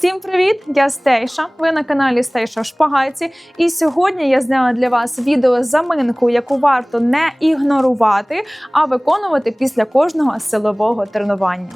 Всім привіт! Я Стейша. Ви на каналі Стейша в Шпагаті. І сьогодні я зняла для вас відео заминку, яку варто не ігнорувати, а виконувати після кожного силового тренування.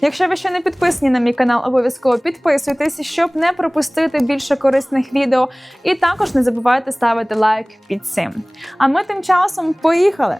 Якщо ви ще не підписані на мій канал, обов'язково підписуйтесь, щоб не пропустити більше корисних відео. І також не забувайте ставити лайк під цим. А ми тим часом поїхали!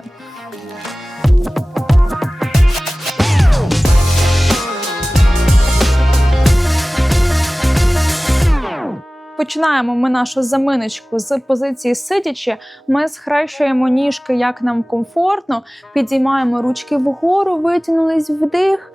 Починаємо ми нашу заминочку з позиції сидячи. Ми схрещуємо ніжки, як нам комфортно, підіймаємо ручки вгору, витягнулись вдих.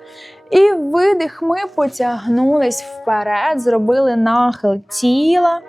І видих ми потягнулись вперед, зробили нахил тіла.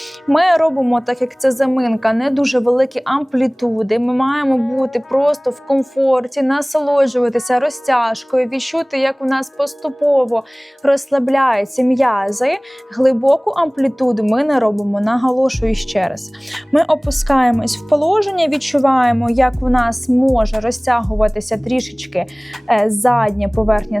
Ми робимо, так як це заминка, не дуже великі амплітуди. Ми маємо бути просто в комфорті, насолоджуватися розтяжкою, відчути, як у нас поступово розслабляються м'язи. Глибоку амплітуду ми не робимо, наголошую ще раз. Ми опускаємось в положення, відчуваємо, як у нас може розтягуватися трішечки е, задня поверхня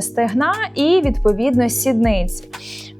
стегна і відповідно сідниці.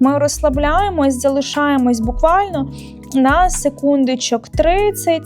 Ми розслабляємось, залишаємось буквально на секундочок 30,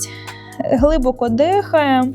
глибоко дихаємо,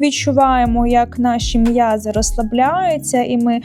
відчуваємо, як наші м'язи розслабляються, і ми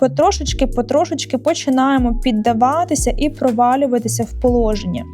потрошечки-потрошечки починаємо піддаватися і провалюватися в положення.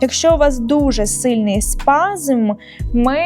Якщо у вас дуже сильний спазм, ми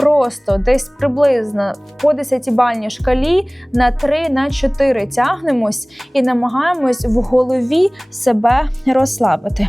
просто десь приблизно по 10-бальній шкалі на 3 на 4 тягнемось і намагаємось в голові себе розслабити.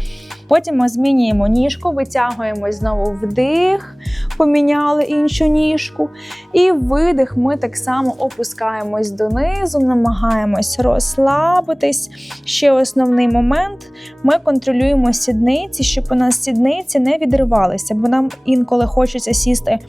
Потім ми змінюємо ніжку, витягуємо знову вдих, поміняли іншу ніжку. І видих ми так само опускаємось донизу, намагаємось розслабитись. Ще основний момент: ми контролюємо сідниці, щоб у нас сідниці не відривалися, бо нам інколи хочеться сісти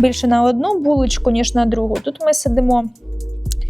більше на одну булочку, ніж на другу. Тут ми сидимо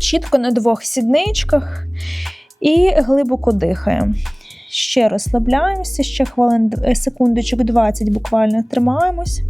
чітко на двох сідничках і глибоко дихаємо. Ще розслабляємося, ще хвилин секундочок 20 буквально тримаємось.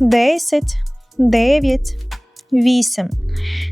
10, 9, 8,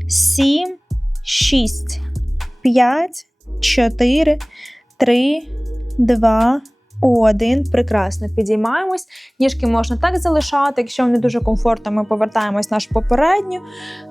7, 6, 5, 4, 3, 2, один. Прекрасно підіймаємось. Ніжки можна так залишати. Якщо не дуже комфортно, ми повертаємось в наше попереднє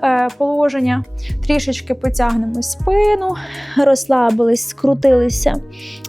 е, положення. Трішечки потягнемо спину, розслабились, скрутилися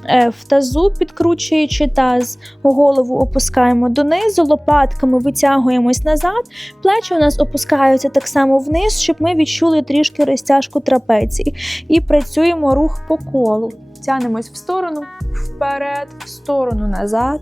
е, в тазу, підкручуючи таз, голову опускаємо донизу, лопатками витягуємось назад. Плечі у нас опускаються так само вниз, щоб ми відчули трішки розтяжку трапеції. І працюємо рух по колу. Тянемось в сторону, вперед, в сторону, назад.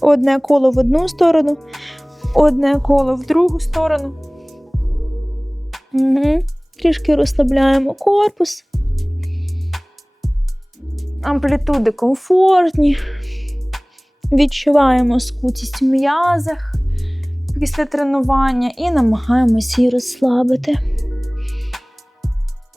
Одне коло в одну сторону, одне коло в другу сторону. Угу. Трішки розслабляємо корпус. Амплітуди комфортні. Відчуваємо скутість в м'язах після тренування і намагаємося її розслабити.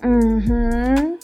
Угу.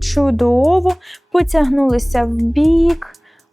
Чудово. Потягнулися в бік,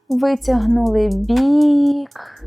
витягнули бік,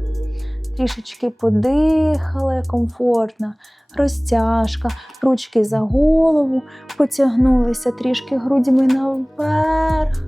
трішечки подихали, комфортна розтяжка, ручки за голову, потягнулися трішки грудьми наверх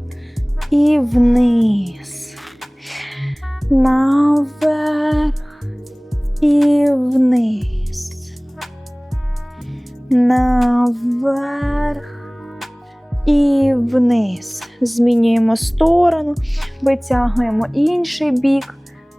і вниз. Наверх і вниз. Наверх і вниз. Змінюємо сторону, витягуємо інший бік.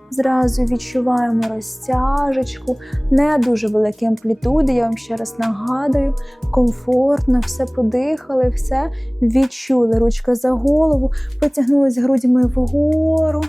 Зразу відчуваємо розтяжечку, не дуже великі амплітуди, я вам ще раз нагадую, комфортно, все подихали, все відчули. Ручка за голову, потягнулись грудьми вгору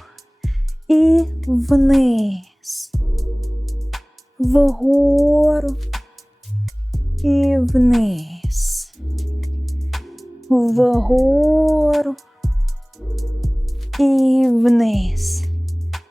і вниз. Вгору і вниз вгору і вниз.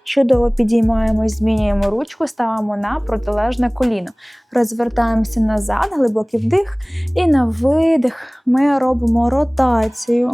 Чудово підіймаємось, змінюємо ручку, ставимо на протилежне коліно. Розвертаємося назад, глибокий вдих. І на видих ми робимо ротацію.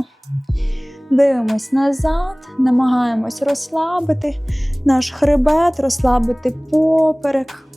Дивимось назад, намагаємось розслабити наш хребет, розслабити поперек.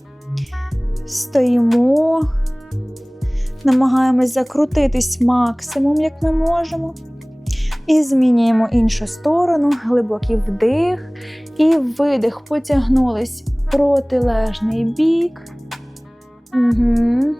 Стоїмо, Намагаємось закрутитись максимум, як ми можемо. І змінюємо іншу сторону, глибокий вдих і видих. Потягнулись протилежний бік. Угу.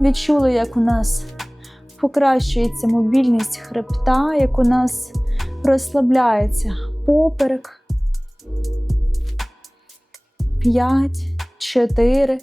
Відчули, як у нас покращується мобільність хребта, як у нас розслабляється поперек. П'ять, чотири,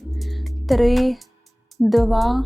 три, два,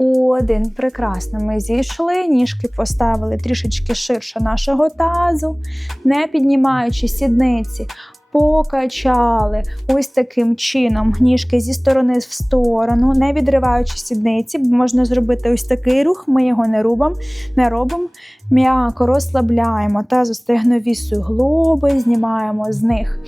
один. Прекрасно. Ми зійшли, ніжки поставили трішечки ширше нашого тазу, не піднімаючи сідниці. Покачали ось таким чином ніжки зі сторони в сторону, не відриваючи сідниці, можна зробити ось такий рух, ми його не робимо, не робимо. М'яко розслабляємо тазостегнові суглоби, знімаємо з них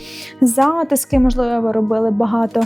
затиски. Можливо, ви робили багато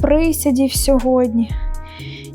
присядів сьогодні.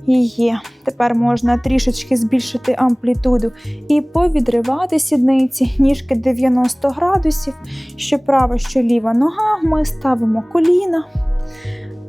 Є. Тепер можна трішечки збільшити амплітуду і повідривати сідниці, ніжки 90 градусів, що права, що ліва нога. Ми ставимо коліна.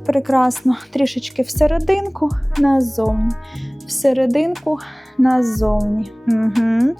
Прекрасно, трішечки всерединку, назовні. Всерединку, назовні. Угу.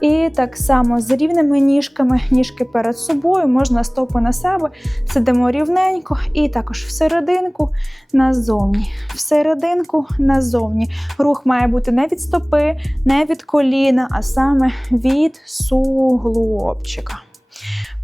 І так само з рівними ніжками, ніжки перед собою, можна стопи на себе, сидимо рівненько, і також всерединку, назовні. Всерединку, назовні. Рух має бути не від стопи, не від коліна, а саме від суглобчика.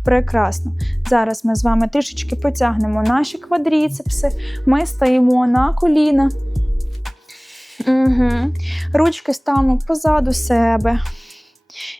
Прекрасно. Зараз ми з вами трішечки потягнемо наші квадріцепси. Ми стаємо на коліна. Угу. Ручки стану позаду себе.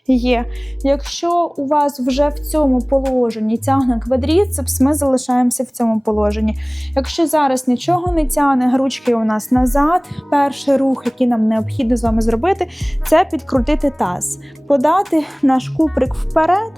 Є. Якщо у вас вже в цьому положенні тягне квадріцепс, ми залишаємося в цьому положенні. Якщо зараз нічого не тягне, ручки у нас назад. Перший рух, який нам необхідно з вами зробити, це підкрутити таз. Подати наш куприк вперед,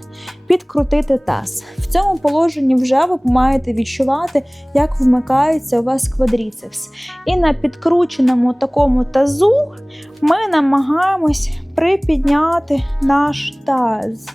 підкрутити таз. В цьому положенні вже ви маєте відчувати, як вмикається у вас квадріцепс. І на підкрученому такому тазу ми намагаємось припідняти наш таз.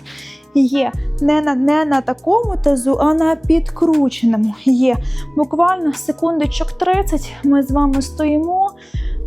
Є не на не на такому тазу, а на підкрученому. Є буквально секундочок 30 ми з вами стоїмо,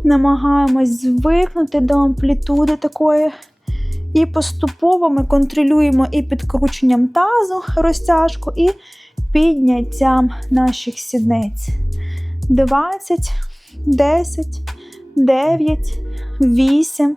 намагаємось звикнути до амплітуди такої. І поступово ми контролюємо і підкрученням тазу розтяжку, і підняттям наших сідниць. 20, 10, 9, 8,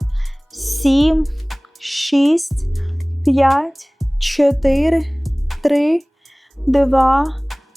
7, 6, 5, 4, 3, 2,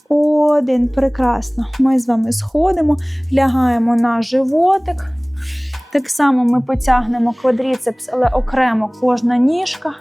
1. Прекрасно. Ми з вами сходимо, лягаємо на животик. Так само ми потягнемо квадріцепс, але окремо кожна ніжка.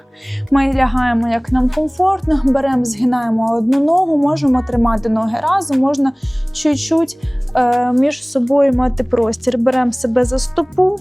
Ми лягаємо, як нам комфортно, беремо, згинаємо одну ногу, можемо тримати ноги разом, можна чуть-чуть е, між собою мати простір. Беремо себе за стопу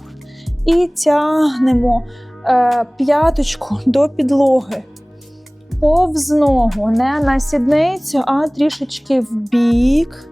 і тягнемо е, п'яточку до підлоги. Повз ногу, не на сідницю, а трішечки в бік.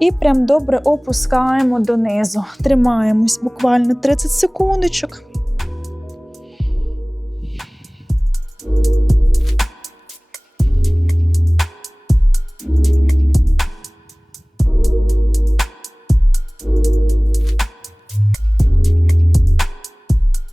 І прям добре опускаємо донизу. Тримаємось буквально 30 секундочок.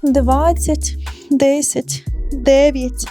Двадцять, десять, дев'ять,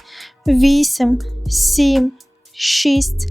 вісім, сім, шість,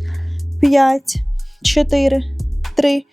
п'ять, чотири. 3,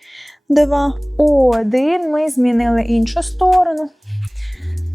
2, 1. Ми змінили іншу сторону.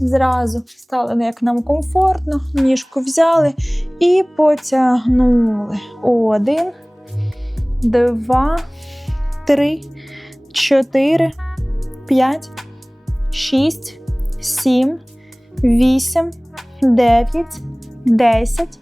Зразу стали, як нам комфортно, ніжку взяли і потягнули. Один, два, три, чотири, п'ять, шість, сім, вісім, дев'ять, десять,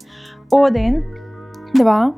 один, два,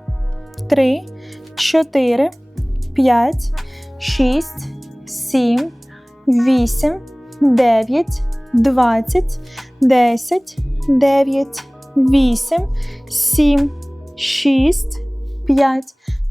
три, чотири. 5, 6, 7, 8, 9, 20, 10, 9, 8, 7, 6, 5,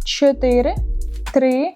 4, 3,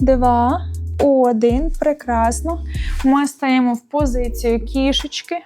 2, 1. Прекрасно. Ми стаємо в позицію кішечки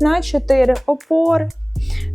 на 4 опори,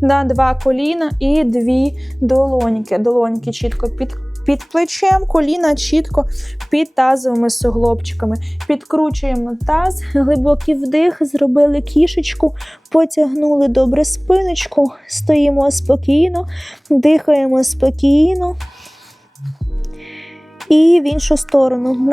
на 2 коліна і 2 долоньки. Долоньки чітко під під плечем, коліна чітко під тазовими суглобчиками. Підкручуємо таз, глибокий вдих, зробили кішечку, потягнули добре спиночку, стоїмо спокійно, дихаємо спокійно. І в іншу сторону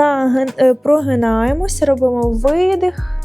е, прогинаємося, робимо видих.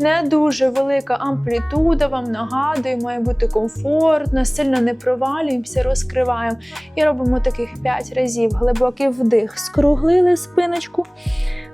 Не дуже велика амплітуда, вам нагадую, має бути комфортно, сильно не провалюємося, розкриваємо. І робимо таких 5 разів. Глибокий вдих. Скруглили спиночку,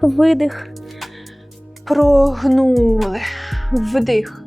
видих, прогнули, вдих.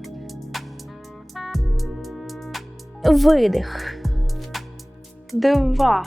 Видих. Два.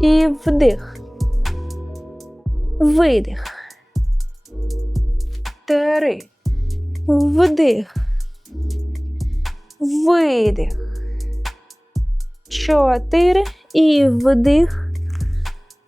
І вдих. Видих. Три. Вдих. Видих. Чотири. І вдих.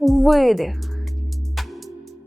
Видих.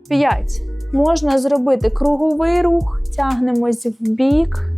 П'ять. Можна зробити круговий рух. Тягнемось в бік,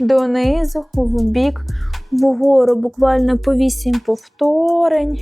донизу, в бік, вгору. Буквально по вісім повторень.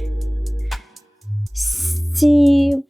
Сім.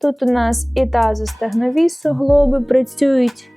Тут у нас і тазостегнові суглоби працюють,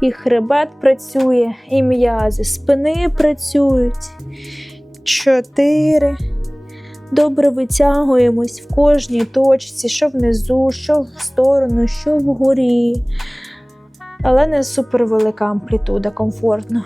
і хребет працює, і м'язи спини працюють. Чотири. Добре витягуємось в кожній точці, що внизу, що в сторону, що вгорі. Але не супервелика амплітуда, комфортно.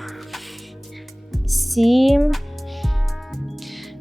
Сім.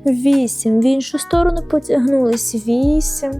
Вісім. В іншу сторону потягнулись. Вісім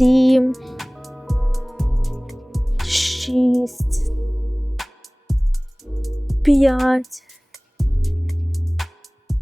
сім, шість, п'ять,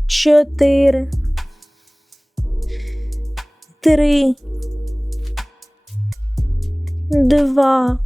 чотири, три, два,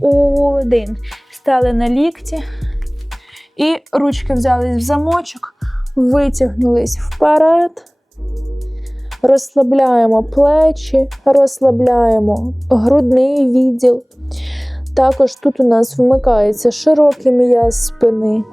один. Стали на лікті і ручки взялись в замочок, витягнулись вперед. Розслабляємо плечі, розслабляємо грудний відділ. Також тут у нас вмикається широкий м'яз спини.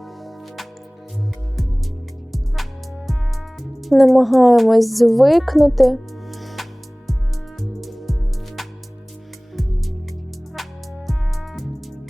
Намагаємось звикнути.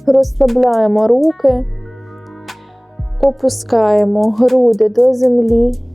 Розслабляємо руки, опускаємо груди до землі.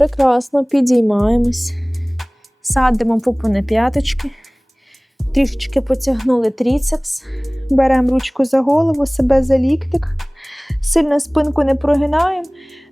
Прекрасно, підіймаємось. Садимо попу на п'яточки. Трішечки потягнули тріцепс. Беремо ручку за голову, себе за ліктик. Сильно спинку не прогинаємо.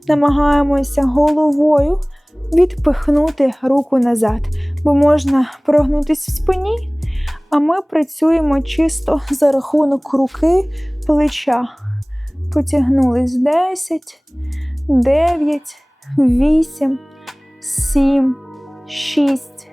Намагаємося головою відпихнути руку назад, бо можна прогнутися в спині, а ми працюємо чисто за рахунок руки плеча. Потягнулись 10, 9, 8, 7, 6,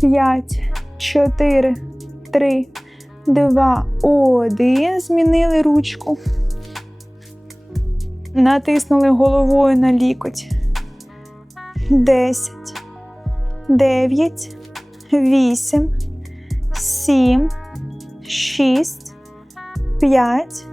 5, 4, 3, 2, 1. Змінили ручку. Натиснули головою на лікоть. 10, 9, 8, 7, 6, 5,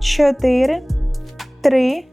4, 3,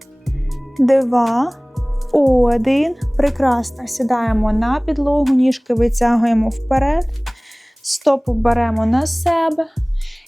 2, один. Прекрасно. Сідаємо на підлогу, ніжки витягуємо вперед, стопу беремо на себе.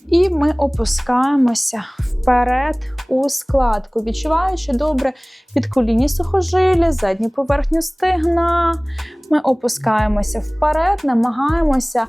І ми опускаємося вперед у складку, відчуваючи добре підколінні сухожилля, задню поверхню стегна. Ми опускаємося вперед, намагаємося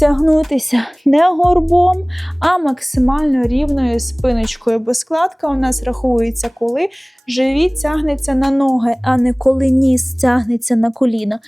тягнутися не горбом, а максимально рівною спиночкою. Бо складка у нас рахується, коли живіт тягнеться на ноги, а не коли ніс тягнеться на коліна.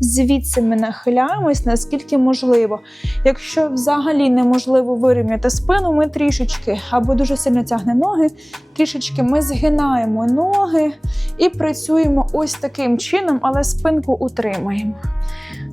Звідси ми нахиляємось наскільки можливо. Якщо взагалі неможливо вирівняти спину, ми трішечки або дуже сильно тягне ноги, трішечки ми згинаємо ноги і працюємо ось таким чином, але спинку утримуємо.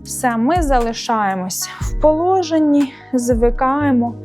Все, ми залишаємось в положенні, звикаємо,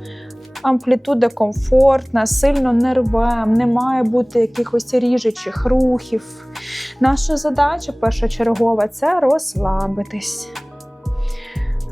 амплітуда комфортна, сильно не рвем, не має бути якихось ріжечих рухів. Наша задача першочергова це розслабитись.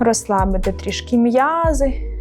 Розслабити трішки м'язи.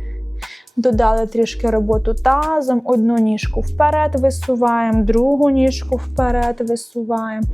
Додали трішки роботу тазом, одну ніжку вперед висуваємо, другу ніжку вперед висуваємо.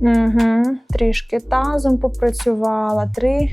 Угу. Трішки тазом попрацювала. Три,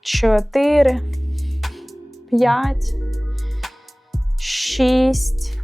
чотири, п'ять, шість,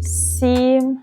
сім,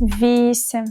вісім,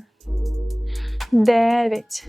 дев'ять.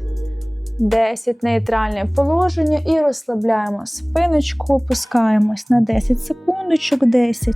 10 нейтральне положення і розслабляємо спиночку, опускаємось на 10 секундочок, 10.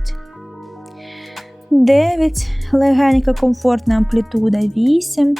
9. Легенька комфортна амплітуда. 8,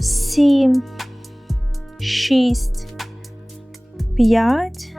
7, 6, 5,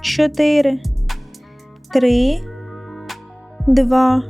4, 3, 2,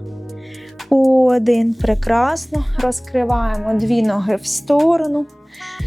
1. Прекрасно. Розкриваємо дві ноги в сторону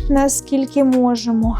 наскільки можемо.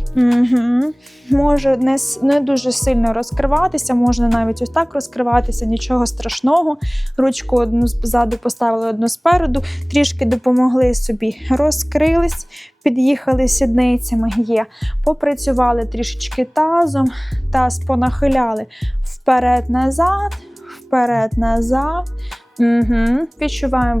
Угу. Може не, не дуже сильно розкриватися, можна навіть ось так розкриватися, нічого страшного. Ручку одну ззаду поставили, одну спереду, трішки допомогли собі, розкрились, під'їхали сідницями. Є. Попрацювали трішечки тазом, таз понахиляли вперед-назад, вперед-назад. Угу. Відчуваємо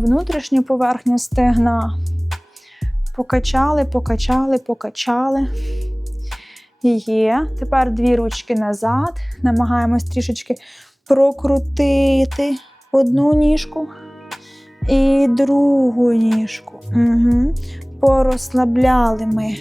внутрішню поверхню стегна. Покачали, покачали, покачали. Є. Тепер дві ручки назад. Намагаємось трішечки прокрутити одну ніжку і другу ніжку. Угу. Порозслабляли ми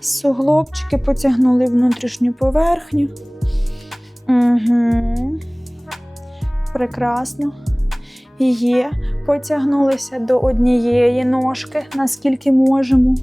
суглобчики, потягнули внутрішню поверхню. Угу. Прекрасно. Є. Потягнулися до однієї ножки, наскільки можемо.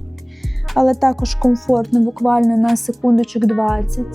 Але також комфортно, буквально на секундочок 20.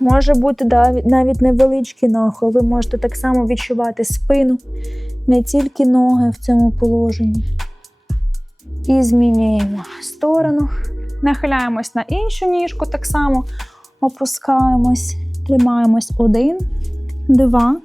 Може бути навіть- невеличкий нахил. Ви можете так само відчувати спину, не тільки ноги в цьому положенні. І змінюємо сторону. Нахиляємось на іншу ніжку, так само. Опускаємось, тримаємось. Один, два,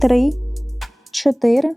три, чотири,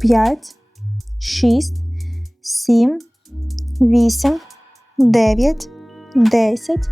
п'ять, шість, сім, вісім, дев'ять, десять,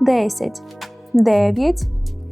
десять, дев'ять,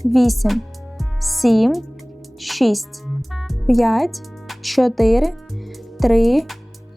вісім, сім, шість, п'ять, чотири, три,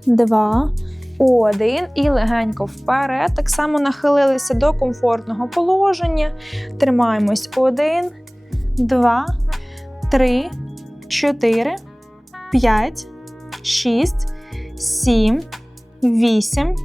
два, один. І легенько вперед. Так само нахилилися до комфортного положення. Тримаємось один, два, три, чотири, п'ять, шість, сім, вісім,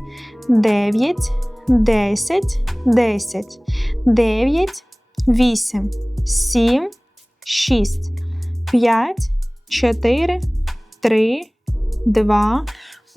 дев'ять, десять, десять, дев'ять, вісім, сім, шість, п'ять, чотири, три, два,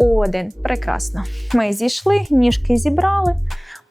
один. Прекрасно. Ми зійшли, ніжки зібрали,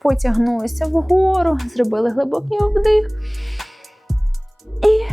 потягнулися вгору, зробили глибокий вдих і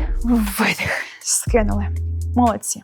видих. Скинули. Молодці.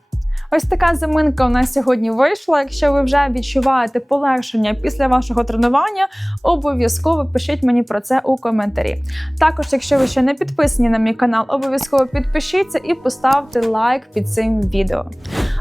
Ось така заминка у нас сьогодні вийшла. Якщо ви вже відчуваєте полегшення після вашого тренування, обов'язково пишіть мені про це у коментарі. Також, якщо ви ще не підписані на мій канал, обов'язково підпишіться і поставте лайк під цим відео.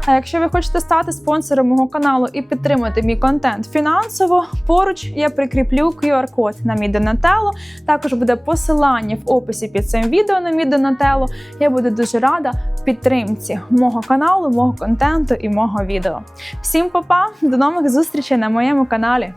А якщо ви хочете стати спонсором мого каналу і підтримати мій контент фінансово, поруч я прикріплю QR-код на мій Donatello. Також буде посилання в описі під цим відео на мій Donatello. Я буду дуже рада підтримці мого каналу, мого контенту і мого відео. Всім па-па! до нових зустрічей на моєму каналі.